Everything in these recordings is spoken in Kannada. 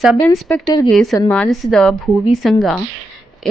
ಸಬ್ ಇನ್ಸ್ಪೆಕ್ಟರ್ಗೆ ಸನ್ಮಾನಿಸಿದ ಭೂವಿ ಸಂಘ,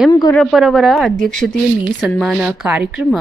ಎಂ. ಗುರ್ರಪ್ಪರವರ ಅಧ್ಯಕ್ಷತೆಯಲ್ಲಿ ಸನ್ಮಾನ ಕಾರ್ಯಕ್ರಮ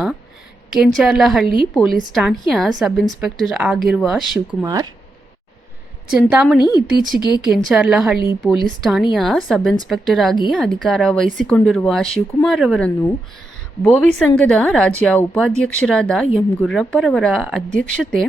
ಕೆಂಚಾರ್ಲಹಳ್ಳಿ ಪೊಲೀಸ್ ಠಾಣೆಯ ಸಬ್ ಇನ್ಸ್ಪೆಕ್ಟರ್ ಆಗಿರುವ ಶಿವಕುಮಾರ್. ಚಿಂತಾಮಣಿ ಇತ್ತೀಚೆಗೆ ಕೆಂಚಾರ್ಲಹಳ್ಳಿ ಪೊಲೀಸ್ ಠಾಣೆಯ ಸಬ್ ಇನ್ಸ್ಪೆಕ್ಟರ್ ಆಗಿ ಅಧಿಕಾರ ವಹಿಸಿಕೊಂಡಿರುವ ಶಿವಕುಮಾರ್ ಅವರನ್ನು ಬೋವಿ ಸಂಘದ ರಾಜ್ಯ ಉಪಾಧ್ಯಕ್ಷರಾದ ಎಂ. ಗುರ್ರಪ್ಪರವರ ಅಧ್ಯಕ್ಷತೆ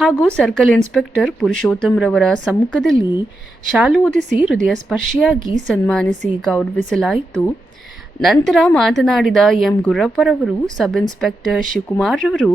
ಹಾಗೂ ಸರ್ಕಲ್ ಇನ್ಸ್ಪೆಕ್ಟರ್ ಪುರುಷೋತ್ತಮ್ ರವರ ಸಮ್ಮುಖದಲ್ಲಿ ಶಾಲು ಓದಿಸಿ ಹೃದಯ ಸ್ಪರ್ಶಿಯಾಗಿ ಸನ್ಮಾನಿಸಿ ಗೌರವಿಸಲಾಯಿತು. ನಂತರ ಮಾತನಾಡಿದ ಎಂ. ಗುರ್ರಪ್ಪರವರು ಸಬ್ ಇನ್ಸ್ಪೆಕ್ಟರ್ ಶಿವಕುಮಾರ್ ರವರು,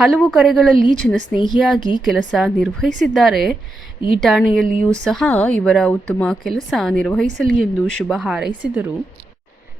ಹಲವು ಕರೆಗಳಲ್ಲಿ ಜನಸ್ನೇಹಿಯಾಗಿ ಕೆಲಸ ನಿರ್ವಹಿಸಿದ್ದಾರೆ. ಈ ಠಾಣೆಯಲ್ಲಿಯೂ ಸಹ ಇವರ ಉತ್ತಮ ಕೆಲಸ ನಿರ್ವಹಿಸಲಿ ಎಂದು ಶುಭ ಹಾರೈಸಿದರು.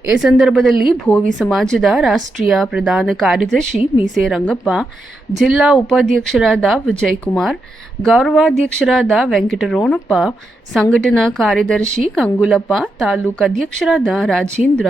ಈ ಸಂದರ್ಭದಲ್ಲಿ ಭೋವಿ ಸಮಾಜದ ರಾಷ್ಟ್ರೀಯ ಪ್ರಧಾನ ಕಾರ್ಯದರ್ಶಿ ಮೀಸೆ ರಂಗಪ್ಪ, ಜಿಲ್ಲಾ ಉಪಾಧ್ಯಕ್ಷರಾದ ವಿಜಯ್ ಕುಮಾರ್, ಗೌರವಾಧ್ಯಕ್ಷರಾದ ವೆಂಕಟರೋಣಪ್ಪ ಸಂಘಟನಾ ಕಾರ್ಯದರ್ಶಿ ಕಂಗುಲಪ್ಪ, ತಾಲೂಕು ಅಧ್ಯಕ್ಷರಾದ ರಾಜೇಂದ್ರ,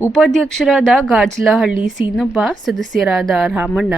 ಉಪಾಧ್ಯಕ್ಷರಾದ ಗಾಜಲಹಳ್ಳಿ ಸೀನಪ್ಪ, ಸದಸ್ಯರಾದ ರಾಮಣ್ಣ,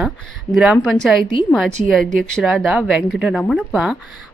ಗ್ರಾಮ ಪಂಚಾಯಿತಿ ಮಾಜಿ ಅಧ್ಯಕ್ಷರಾದ ವೆಂಕಟರಮಣಪ್ಪ,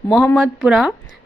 ಮೊಹಮ್ಮದ್ಪುರ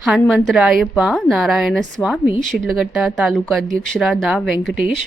ಹನುಮಂತರಾಯಪ್ಪ, ನಾರಾಯಣಸ್ವಾಮಿ, ಶಿಡ್ಲಘಟ್ಟ ತಾಲೂಕು ಅಧ್ಯಕ್ಷರಾದ ವೆಂಕಟೇಶ್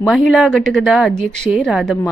ಮಹಿಳಾ ಘಟಕದ ಅಧ್ಯಕ್ಷೆ ರಾಧಮ್ಮ,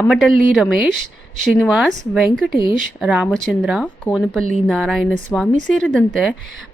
ಅಮಟಲ್ಲಿ ರಮೇಶ್, ಶ್ರೀನಿವಾಸ್, ವೆಂಕಟೇಶ್, ರಾಮಚಂದ್ರ, ಕೋನಪಲ್ಲಿ ನಾರಾಯಣಸ್ವಾಮಿ ಸೇರಿದಂತೆ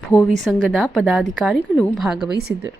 ಭೋವಿ ಸಂಘದ ಪದಾಧಿಕಾರಿಗಳು ಭಾಗವಹಿಸಿದ್ದರು.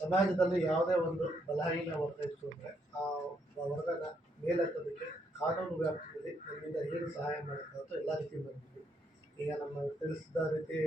ಸಮಾಜದಲ್ಲಿ ಯಾವುದೇ ಒಂದು ಬಲಹೀನ ವರ್ಗ ಇತ್ತು ಅಂದರೆ ಆ ವರ್ಗನ ಮೇಲೆತ್ತೋದಕ್ಕೆ ಕಾನೂನು ವ್ಯಾಪ್ತಿಯಲ್ಲಿ ನಮ್ಮಿಂದ ಏನು ಸಹಾಯ ಮಾಡೋಕ್ಕಾಗುತ್ತೋ ಎಲ್ಲ ರೀತಿ ಬಂದಿದ್ವಿ ಈಗ ನಮ್ಮ ತಿಳಿಸಿದ ರೀತಿ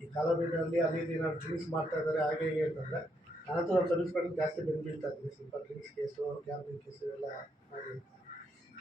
ಈ ಕಾಲೋನಿನಲ್ಲಿ ಅಲ್ಲಿ ಇಲ್ಲಿ ಏನಾದ್ರು ಡ್ರಿಂಕ್ಸ್ ಮಾಡ್ತಾ ಇದ್ದಾರೆ, ಹಾಗೆ ಹೀಗೆ ಅಂತಂದರೆ ನಾನಂತೂ ಸರ್ವಿಸ್ ಮಾಡಿ ಜಾಸ್ತಿ ಬೆನಿಫಿಟ್ ಆಗಿದೆ ಸ್ವಲ್ಪ ಡ್ರಿಂಕ್ಸ್ ಕೇಸು ಗ್ಯಾಮ್ಲಿಂಗ್ ಕೇಸು ಎಲ್ಲ ಮಾಡಿ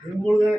ನಿಮ್ಗಳಿಗೆ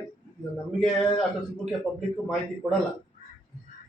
ನಮಗೆ ಅಷ್ಟು ಸುಮ್ಮಕ್ಕೆ ಪಬ್ಲಿಕ್ಕು ಮಾಹಿತಿ ಕೊಡಲ್ಲ.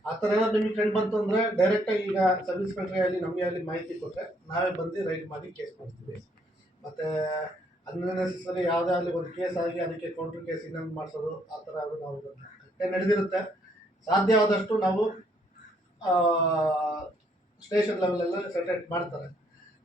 ಆ ಥರ ಏನಾದ್ರು ನಿಮಗೆ ಟ್ರೆಂಡ್ ಬಂತು ಅಂದರೆ ಡೈರೆಕ್ಟಾಗಿ ಈಗ ಸರ್ವಿಸ್ ಇನ್ಸ್ಪೆಕ್ಟ್ರಿ ಆಗಲಿ ನಮಗೆ ಆಗಲಿ ಮಾಹಿತಿ ಕೊಟ್ಟರೆ ನಾವೇ ಬಂದು ರೈಡ್ ಮಾಡಿ ಕೇಸ್ ಮಾಡ್ತೀವಿ. ಮತ್ತು ಅನ್ನೆಸರಿ ಯಾವುದೇ ಆಗಲಿ ಒಂದು ಕೇಸ್ ಆಗಿ ಅದಕ್ಕೆ ಕೌಂಟ್ರ್ ಕೇಸ್ ಇನ್ನೊಂದು ಮಾಡಿಸೋದು, ಆ ಥರ ಅದು ನಾವು ನಡೆದಿರುತ್ತೆ. ಸಾಧ್ಯವಾದಷ್ಟು ನಾವು ಸ್ಟೇಷನ್ ಲೆವೆಲೆಲ್ಲ ಸೆಟೆಟ್ ಮಾಡ್ತಾರೆ.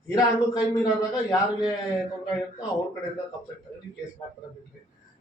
ತೀರಾ ಹಂಗು ಕೈ ಮೀರಾದಾಗ ಯಾರಿಗೆ ತೊಂದರೆ ಆಗಿರುತ್ತೋ ಅವ್ರ ಕಡೆಯಿಂದ ಕಂಪ್ಲೇಂಟ್ ತಗೊಂಡು ಕೇಸ್ ಮಾಡ್ತಾರೆ ಬಿಟ್ಟರೆ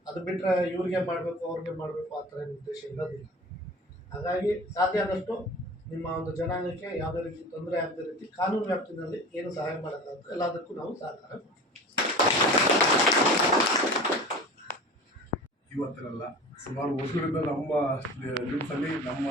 ಅದು ಬಿಟ್ಟರೆ ಇವ್ರಿಗೆ ಮಾಡಬೇಕು, ಅವ್ರಿಗೆ ಮಾಡಬೇಕು, ಆ ಥರ ಉದ್ದೇಶ ಇರೋದಿಲ್ಲ. ಹಾಗಾಗಿ ಸಾಧ್ಯ ಆದಷ್ಟು ನಿಮ್ಮ ಒಂದು ಜನಾಂಗಕ್ಕೆ ಯಾವುದೇ ರೀತಿ ತೊಂದರೆ ಆಗದ ರೀತಿ ಕಾನೂನು ವ್ಯಾಪ್ತಿನಲ್ಲಿ ಏನು ಸಹಾಯ ಮಾಡೋಕ್ಕಾಗುತ್ತೋ ಎಲ್ಲದಕ್ಕೂ ನಾವು ಸಹಕಾರ ಮಾಡ್ತೀವಿ. ಇವತ್ತಿರಲ್ಲ. ಸುಮಾರು ವರ್ಷಗಳಿಂದ ನಮ್ಮ ಲಿಮ್ಸಲ್ಲಿ ನಮ್ಮ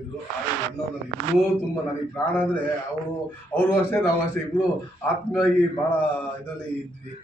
ಇದ್ದರು ಆದರೆ ನನಗೆ ಇನ್ನೂ ತುಂಬ ನನಗೆ ಪ್ರಾಣ ಅಂದರೆ ಅವರು ಅವರು ಅಷ್ಟೇ, ನಾವು ಅಷ್ಟೇ. ಇಬ್ಬರು ಆತ್ಮೀಯವಾಗಿ ಭಾಳ ಇದರಲ್ಲಿ ಇದ್ವಿ.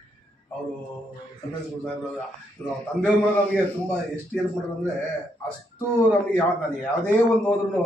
ಅವರು ಇವರು ತಂದೆಯವ್ರು ಕೂಡ ನಮಗೆ ತುಂಬ ಎಷ್ಟು ಮಾಡೋದು ಅಂದರೆ ಅಷ್ಟು ನಮಗೆ ಯಾವ ನಾನು ಯಾವುದೇ ಒಂದು ಹೋದ್ರೂ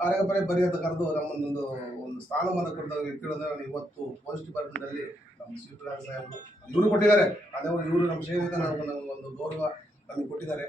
ಆಗ ಬರೀ ಬರೀ ಅಂತ ಕರೆದು ನಮ್ಮನ್ನೊಂದು ಒಂದು ಸ್ಥಾನಮಾನ ಕೊಡ್ತಾರೆ ಕೇಳಿದ್ರೆ ನಾನು ಇವತ್ತು ಪೋಸ್ಟ್ ಡಿಪಾರ್ಟ್ಮೆಂಟಲ್ಲಿ ನಮ್ಮ ಶಿವಪ್ರಸಾದ್ ಸಾಹೇಬರು ಇವರು ಕೊಟ್ಟಿದ್ದಾರೆ. ಅದೇ ಇವರು ನಮ್ಮ ಸೇರಿದ ನಮ್ಮ ಒಂದು ಗೌರವ. ನಮಗೆ ಕೊಟ್ಟಿದ್ದಾರೆ.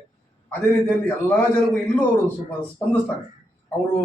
ಅದೇ ರೀತಿಯಲ್ಲಿ ಎಲ್ಲ ಜನಗೂ ಇಲ್ಲೂ ಅವರು ಸ್ವಲ್ಪ ಸ್ಪಂದಿಸ್ತಾರೆ. ಅವರು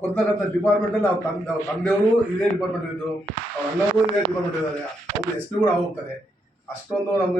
ಬರ್ತಕ್ಕಂಥ ಡಿಪಾರ್ಟ್ಮೆಂಟಲ್ಲಿ ಅವ್ರ ತಂದೆ, ಅವ್ರ ತಂದೆಯವರು ಇದೇ ಡಿಪಾರ್ಟ್ಮೆಂಟ್ ಇದ್ದರು ಅವ್ರ ಅಣ್ಣವರು ಇದೇ ಡಿಪಾರ್ಟ್ಮೆಂಟ್ ಇದ್ದಾರೆ. ಅವರು ಎಸ್ ಕೂಡ ಹೋಗ್ತಾರೆ ಅಷ್ಟೊಂದು ನಮ್ಮ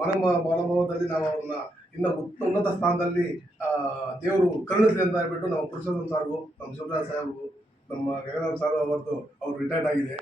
ಮನ ಮನೋಭಾವದಲ್ಲಿ ನಾವು ಅವ್ರನ್ನ ಇನ್ನು ಉನ್ನತ ಸ್ಥಾನದಲ್ಲಿ ದೇವರು ಕರುಣಿಸಲಿ ಅಂತ ಹೇಳ್ಬಿಟ್ಟು ನಮ್ಮ ಪುರುಷೋತ್ತಮ ಸಾರ್ಗು, ನಮ್ಮ ಶಿವರಾಜ್ ಸಾಹೇಬ್ರು ನಮ್ಮ ಗಗನರಾಮ್ ಸಾಹೇಬ್ ಅವರದ್ದು ಅವ್ರು ರಿಟೈರ್ಡ್ ಆಗಿದೆ.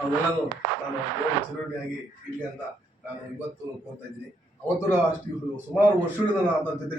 ಅವರೆಲ್ಲರೂ ನಾನು ದೇವರ ಆಗಿ ಇಲ್ಲಿ ಅಂತ ನಾನು ಇವತ್ತು ಕೋರ್ತಾ ಇದ್ದೀನಿ. ಅವತ್ತು ಅಷ್ಟು ಸುಮಾರು ವರ್ಷಗಳಿಂದ ನಾನು ಅದರ ಜೊತೆ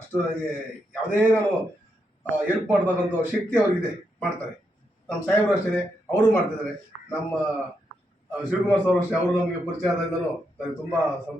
ಅಷ್ಟು ನನಗೆ ಯಾವುದೇ ನಾನು ಹೆಲ್ಪ್ ಮಾಡ್ತಕ್ಕಂಥ ಶಕ್ತಿ ಅವ್ರಿಗಿದೆ ಮಾಡ್ತಾರೆ. ನಮ್ಮ ಸಾಹೇಬರು ಅಷ್ಟೇ ಅವರು ಮಾಡ್ತಿದ್ದಾರೆ. ನಮ್ಮ ಶಿವಕುಮಾರ್ ಸರ್ ಅಷ್ಟೇ, ಅವರು ನಮಗೆ ಪರಿಚಯ ಆದಾಗಿಂದನೂ ನನಗೆ ತುಂಬ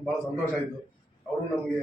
ಭಾಳ ಸಂತೋಷ ಆಯಿತು. ಅವರು ನಮಗೆ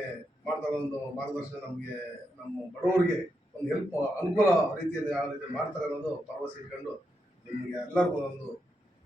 ಒಂದು ಮಾರ್ಗದರ್ಶನ ನಮಗೆ, ನಮ್ಮ ಬಡವರಿಗೆ ಒಂದು ಹೆಲ್ಪ್ ಅನುಕೂಲ ರೀತಿಯಲ್ಲಿ ಯಾವ ರೀತಿ ಮಾಡ್ತಾರೆ ಅನ್ನೋದು ಭರವಸೆ ಇಟ್ಕೊಂಡು ನಿಮಗೆ ಎಲ್ಲರಿಗೂ ಒಂದು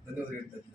ಧನ್ಯವಾದ ಹೇಳ್ತಾ ಇದ್ದೀನಿ.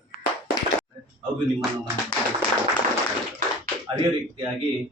ನಿಮ್ಮನ್ನು ನಾನು ಅದೇ ರೀತಿಯಾಗಿ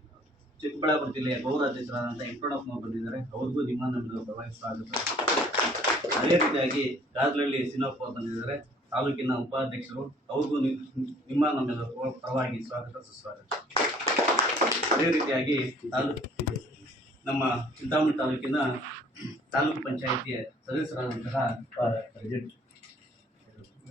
ಚಿಕ್ಕಬಳ್ಳಾಪುರ ಜಿಲ್ಲೆಯ ಗೌರವಾಧ್ಯಕ್ಷರಾದಂಥ ವೆಂಕಟಪ್ಪನವರು ಬಂದಿದ್ದಾರೆ. ಅವ್ರಿಗೂ ನಿಮ್ಮನ್ನು ನಮ್ಮದು ಪರವಾಗಿ ಸ್ವಾಗತ. ಅದೇ ರೀತಿಯಾಗಿ ಗಾದ್ಲಹಳ್ಳಿ ಸಿನಪ್ಪ ಬಂದಿದ್ದಾರೆ. ತಾಲೂಕಿನ ಉಪಾಧ್ಯಕ್ಷರು, ಅವ್ರಿಗೂ ನಿಮ್- ನಿಮ್ಮ ನಮ್ಮೆಲ್ಲ ಪರವಾಗಿ ಸ್ವಾಗತ, ಸುಸ್ವಾಗತ. ಅದೇ ರೀತಿಯಾಗಿ ತಾಲೂಕು ನಮ್ಮ ಚಿಂತಾಮಣಿ ತಾಲೂಕಿನ ತಾಲೂಕು ಪಂಚಾಯಿತಿಯ ಸದಸ್ಯರಾದಂತಹ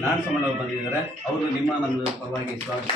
ನಾನ್ ಸಮಣ ಬಂದಿದ್ದಾರೆ, ಅವರು ನಿಮ್ಮ ನನ್ನ ಪರವಾಗಿ ಸ್ವಾಗತ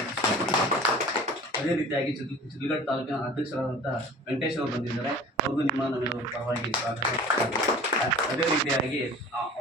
ಅದೇ ರೀತಿಯಾಗಿ ಚಿತ್ರ ಚಿತ್ರಗಢ ತಾಲೂಕಿನ ಅಧ್ಯಕ್ಷರಾದಂಥ ವೆಂಕಟೇಶ್ ಅವರು ಬಂದಿದ್ದಾರೆ ಅವ್ರಿಗೂ ನಿಮ್ಮ ನನ್ನ ಪರವಾಗಿ ಸ್ವಾಗತ ಅದೇ ರೀತಿಯಾಗಿ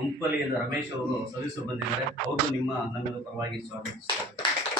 ಅಂಪಲಿಯಿಂದ ರಮೇಶ್ ಅವರು ಸದಸ್ಯರು ಬಂದಿದ್ದಾರೆ ಅವ್ರಿಗೂ ನಿಮ್ಮ ನನ್ನ ಪರವಾಗಿ ಸ್ವಾಗತಿಸ್ತಾರೆ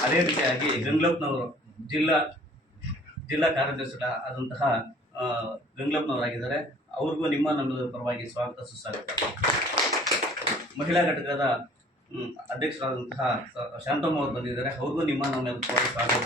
ಅದೇ ರೀತಿಯಾಗಿ ಗಂಗ್ಲಪ್ನವರು ಜಿಲ್ಲಾ ಜಿಲ್ಲಾ ಕಾರ್ಯದರ್ಶಿ ಆದಂತಹ ಗಂಗ್ಲಪ್ನವರಾಗಿದ್ದಾರೆ, ಅವ್ರಿಗೂ ನಿಮ್ಮ ನನ್ನ ಪರವಾಗಿ ಸ್ವಾಗತ ಸುಸ್ವಾಗತ ಮಹಿಳಾ ಘಟಕದ ಅಧ್ಯಕ್ಷರಾದಂತಹ ಶಾಂತಮ್ಮ ಅವರು ಬಂದಿದ್ದಾರೆ. ಅವ್ರಿಗೂ ನಿಮ್ಮ ನಮ್ಮ ಸ್ವಾಗತ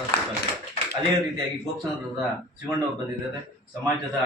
ಅದೇ ರೀತಿಯಾಗಿ ಗೋಪಚಂದ್ರದ ಶಿವಣ್ಣ ಅವರು ಬಂದಿದ್ದಾರೆ. ಸಮಾಜದ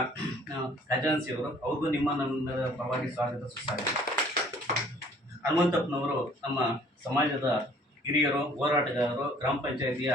ಖಜಾನ್ಸಿಯವರು ಖಜಾನ್ಸಿ ಅವರು. ಅವ್ರಿಗೂ ನಿಮ್ಮ ನನ್ನ ಪರವಾಗಿ ಸ್ವಾಗತ ಸುಸ್ವಾಗತ ಹನುಮಂತಪ್ಪನವರು ನಮ್ಮ ಸಮಾಜದ ಹಿರಿಯರು, ಹೋರಾಟಗಾರರು, ಗ್ರಾಮ ಪಂಚಾಯಿತಿಯ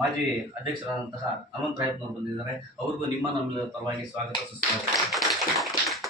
ಮಾಜಿ ಅಧ್ಯಕ್ಷರಾದಂತಹ ಹನುಮಂತರಾಯಪ್ಪನವರು ಬಂದಿದ್ದಾರೆ. ಅವ್ರಿಗೂ ನಿಮ್ಮ ನಮ್ಮ ಪರವಾಗಿ ಸ್ವಾಗತ ಸುಸ್ವಾಗತ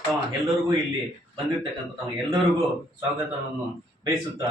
ತಮ್ಮ ಎಲ್ಲರಿಗೂ ಇಲ್ಲಿ ಬಂದಿರತಕ್ಕಂಥ ತಮ್ಮ ಎಲ್ಲರಿಗೂ ಸ್ವಾಗತವನ್ನು ಬಯಸುತ್ತಾ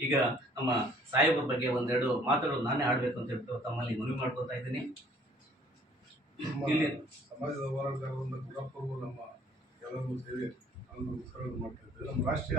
ಈಗ ನಮ್ಮ ಸಾಹೇಬ್ರ ಬಗ್ಗೆ ಒಂದೆರಡು ಮಾತುಗಳು ನಾನೇ ಆಡಬೇಕು ಅಂತ ಹೇಳ್ಬಿಟ್ಟು ತಮ್ಮಲ್ಲಿ ಮನವಿ ಮಾಡ್ಕೊತಾ ಇದ್ದೀನಿ. ಇಲ್ಲಿ ಸಮಾಜದ ಹೋರಾಟಗಾರರಿಂದ ನಮ್ಮ ಎಲ್ಲರಿಗೂ ಸೇರಿ ನಾನು ನಮಸ್ಕಾರ ಮಾಡ್ತಾ ಇದ್ದೇವೆ ನಮ್ಮ ರಾಷ್ಟ್ರೀಯ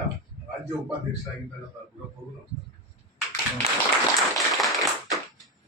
ರಾಜ್ಯ ನಮಸ್ಕಾರ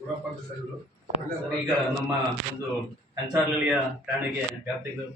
ಗುರಪ್ಪ ಅಂತ ಸಾಹೇಬರು ಒಳ್ಳೆ ಈಗ ನಮ್ಮ ಒಂದು ಸಂಚಾರಗಳಿಯ ಠಾಣೆಗೆ ವ್ಯಾಪ್ತಿಗೆ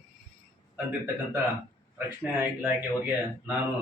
ಬಂದಿರತಕ್ಕಂಥ ರಕ್ಷಣಾ ಇಲಾಖೆಯವರಿಗೆ ನಾನು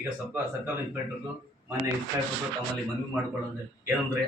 ಈಗ ಸ್ವಲ್ಪ ಸರ್ಕಲ್ ಇನ್ಸ್ಪೆಕ್ಟರ್ಗೂ ಮಾನ್ಯ ಇನ್ಸ್ಪೆಕ್ಟರ್ಗೂ ತಮ್ಮಲ್ಲಿ ಮನವಿ ಮಾಡಿಕೊಳ್ಳೋದು ಏನಂದರೆ,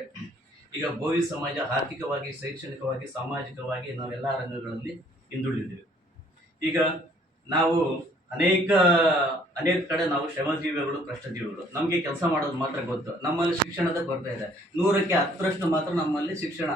ಈಗ ಬೋವಿ ಸಮಾಜ ಆರ್ಥಿಕವಾಗಿ, ಶೈಕ್ಷಣಿಕವಾಗಿ, ಸಾಮಾಜಿಕವಾಗಿ ನಾವೆಲ್ಲ ರಂಗಗಳಲ್ಲಿ ಹಿಂದುಳಿದಿದ್ದೇವೆ. ಈಗ ನಾವು ಅನೇಕ ಅನೇಕ ಕಡೆ ನಾವು ಶ್ರಮಜೀವಿಗಳು ಕಷ್ಟಜೀವಿಗಳು ನಮಗೆ ಕೆಲಸ ಮಾಡೋದು ಮಾತ್ರ ಗೊತ್ತು. ನಮ್ಮಲ್ಲಿ ಶಿಕ್ಷಣದ ಕೊರತೆ ಇದೆ. ನೂರಕ್ಕೆ ಹತ್ತರಷ್ಟು ಮಾತ್ರ ನಮ್ಮಲ್ಲಿ ಶಿಕ್ಷಣ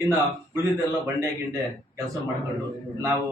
ಇನ್ನು ಉಳಿದೆಲ್ಲ ಬಂಡೆ ಗಿಂಡೆ ಕೆಲಸ ಮಾಡಿಕೊಂಡು ನಾವು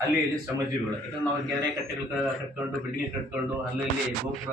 ಅಲ್ಲಿ ಇಲ್ಲಿ ಶ್ರಮಜೀವಿಗಳು ಯಾಕಂದ್ರೆ ನಾವು ಕೆರೆ ಕಟ್ಟೆಗಳು ಕಟ್ಕೊಂಡು ಬಿಲ್ಡಿಂಗ್ ಕಟ್ಕೊಂಡು, ಅಲ್ಲಲ್ಲಿ ಗೋಪುರ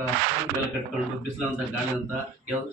ಎಲ್ಲ ಕಟ್ಕೊಂಡು, ಬಿಸಿಲಂತ ಗಾಳಿ ಅಂತ ಎಲ್-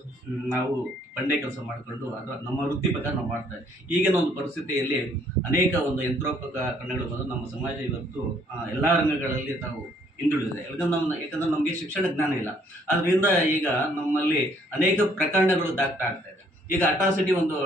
ನಾವು ಬಂಡೆ ಕೆಲಸ ಮಾಡಿಕೊಂಡು ಅದರ ನಮ್ಮ ವೃತ್ತಿ ಪ್ರಕಾರ ನಾವು ಮಾಡ್ತಾ ಇದ್ದೀವಿ ಈಗಿನ ಒಂದು ಪರಿಸ್ಥಿತಿಯಲ್ಲಿ ಅನೇಕ ಒಂದು ಯಂತ್ರೋಪಕರಣಗಳು ಬಂದು ನಮ್ಮ ಸಮಾಜ ಇವತ್ತು ಎಲ್ಲ ರಂಗಗಳಲ್ಲಿ ತಾವು ಹಿಂದುಳಿದಿದೆ. ಯಾಕಂದ್ರೆ ನಮ್ಮ ಯಾಕಂದ್ರೆ ನಮಗೆ ಶಿಕ್ಷಣ ಜ್ಞಾನ ಇಲ್ಲ. ಅದರಿಂದ ಈಗ ನಮ್ಮಲ್ಲಿ ಅನೇಕ ಪ್ರಕರಣಗಳು ದಾಖಲಾಗ್ತಾ ಇದೆ. ಈಗ ಅಟ್ರಾಸಿಟಿ ಒಂದು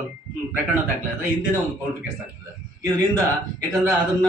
ಪ್ರಕರಣ ಪ್ರಕರಣ ಆದರೆ ಹಿಂದಿನ ಒಂದು ಕೌಂಟ್ ಕೇಸ್ ಆಗ್ತದೆ. ಇದರಿಂದ ಯಾಕಂದ್ರೆ ಅದನ್ನ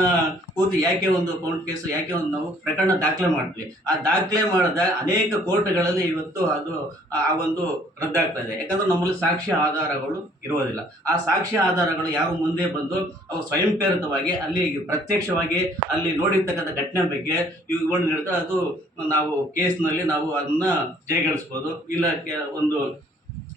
ಕೂತು ಯಾಕೆ ಒಂದು ಕೌಂಟ್ ಕೇಸ್ ಯಾಕೆ ಒಂದು ನಾವು ಪ್ರಕರಣ ದಾಖಲೆ ಮಾಡ್ತೀವಿ? ಆ ದಾಖಲೆ ಮಾಡಿದ ಅನೇಕ ಕೋರ್ಟ್ಗಳಲ್ಲಿ ಇವತ್ತು ಅದು, ಆ ಒಂದು ರದ್ದಾಗ್ತಾ ಇದೆ. ಯಾಕಂದ್ರೆ ನಮ್ಮಲ್ಲಿ ಸಾಕ್ಷ್ಯ ಆಧಾರಗಳು ಇರುವುದಿಲ್ಲ. ಆ ಸಾಕ್ಷ್ಯ ಆಧಾರಗಳು ಯಾರು ಮುಂದೆ ಬಂದು ಅವು ಸ್ವಯಂ ಪ್ರೇರಿತವಾಗಿ ಅಲ್ಲಿ ಪ್ರತ್ಯಕ್ಷವಾಗಿ ಅಲ್ಲಿ ನೋಡಿರ್ತಕ್ಕಂಥ ಘಟನೆ ಬಗ್ಗೆ ಇವುಗಳನ್ನ ಹೇಳ್ತಾ ಅದು ನಾವು ಕೇಸ್ನಲ್ಲಿ ನಾವು ಅದನ್ನ ಜಯಗಳಿಸ್ಬೋದು. ಇಲ್ಲ ಒಂದು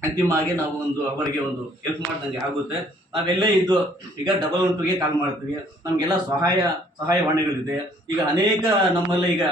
ಅಂತಿಮವಾಗಿ ನಾವು ಒಂದು ಅವರಿಗೆ ಒಂದು ಹೆಲ್ಪ್ ಮಾಡ್ದಂಗೆ ಆಗುತ್ತೆ. ನಾವೆಲ್ಲೇ ಇದ್ದು ಈಗ ಡಬಲ್ ಒನ್ ಟುಗೆ ಕಾಲ್ ಮಾಡ್ತೀವಿ. ನಮಗೆಲ್ಲ ಸಹಾಯ ಸಹಾಯವಾಣಿಗಳಿದೆ ಈಗ ಅನೇಕ ನಮ್ಮಲ್ಲಿ ಈಗ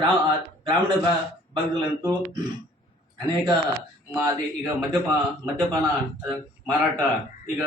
ಗ್ರಾಮೀಣ ಭಾಗದಲ್ಲಂತೂ ಅನೇಕ ಮಾದಿ ಈಗ ಮದ್ಯಪ, ಮದ್ಯಪಾನ ಮಾರಾಟ ಈಗ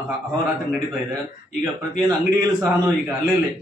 ಅಹೋರಾತ್ರಿ ನಡೀತಾ ಇದೆ. ಈಗ ಪ್ರತಿಯೊಂದು ಅಂಗಡಿಯಲ್ಲೂ ಸಹ ಈಗ ಅಲ್ಲಲ್ಲಿ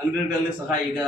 ಅಂಗಡಿಗಳಲ್ಲಿ ಸಹ ಈಗ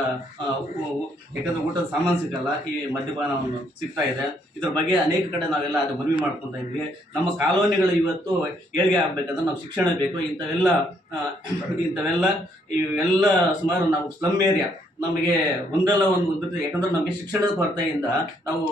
ಯಾಕಂದ್ರೆ ಊಟದ ಸಾಮಾನು ಸಿಗಲ್ಲ, ಈ ಮದ್ಯಪಾನವನ್ನು ಸಿಗ್ತಾ ಇದೆ. ಇದ್ರ ಬಗ್ಗೆ ಅನೇಕ ಕಡೆ ನಾವೆಲ್ಲ ಅದು ಮನವಿ ಮಾಡ್ಕೊತಾ ಇದ್ವಿ. ನಮ್ಮ ಕಾಲೋನಿಗಳು ಇವತ್ತು ಏಳ್ಗೆ ಆಗ್ಬೇಕಂದ್ರೆ ನಾವು ಶಿಕ್ಷಣ ಬೇಕು. ಇಂಥವೆಲ್ಲ ಇಂಥವೆಲ್ಲ, ಇವೆಲ್ಲ ಸುಮಾರು ನಾವು ಸ್ಲಮ್ ಏರಿಯಾ ನಮಗೆ ಒಂದಲ್ಲ ಒಂದು ಒಂದು ಯಾಕಂದ್ರೆ ನಮಗೆ ಶಿಕ್ಷಣದ ಕೊರತೆಯಿಂದ ನಾವು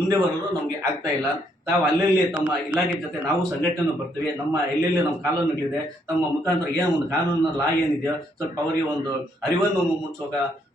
ಮುಂದೆ ಬರಲು ನಮಗೆ ಆಗ್ತಾ ಇಲ್ಲ. ತಾವು ಅಲ್ಲಲ್ಲಿ ತಮ್ಮ ಇಲಾಖೆ ಜೊತೆ ನಾವು ಸಂಘಟನೆ ಬರ್ತೀವಿ. ನಮ್ಮ ಎಲ್ಲೆಲ್ಲಿ ನಮ್ಮ ಕಾನೂನುಗಳಿದೆ, ತಮ್ಮ ಮುಖಾಂತರ ಏನು ಒಂದು ಕಾನೂನಿನ ಲಾ ಏನಿದೆಯೋ, ಸ್ವಲ್ಪ ಅವರಿಗೆ ಒಂದು ಅರಿವನ್ನು ಮೂಡಿಸುವ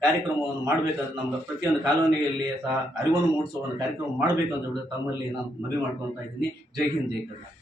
ಕಾರ್ಯಕ್ರಮವನ್ನು ಮಾಡಬೇಕಂತ ನಮ್ಮ ಪ್ರತಿಯೊಂದು ಕಾಲೋನಿಯಲ್ಲಿ ಸಹ ಅರಿವನ್ನು ಮೂಡಿಸುವ ಒಂದು ಕಾರ್ಯಕ್ರಮ ಮಾಡಬೇಕು ಅಂತ ಹೇಳಿ ತಮ್ಮಲ್ಲಿ ನಾನು ಮನವಿ ಮಾಡ್ಕೊತಾ ಇದ್ದೀನಿ. ಜೈ ಹಿಂದ್, ಜೈ ಕರ್ನಾಟಕ.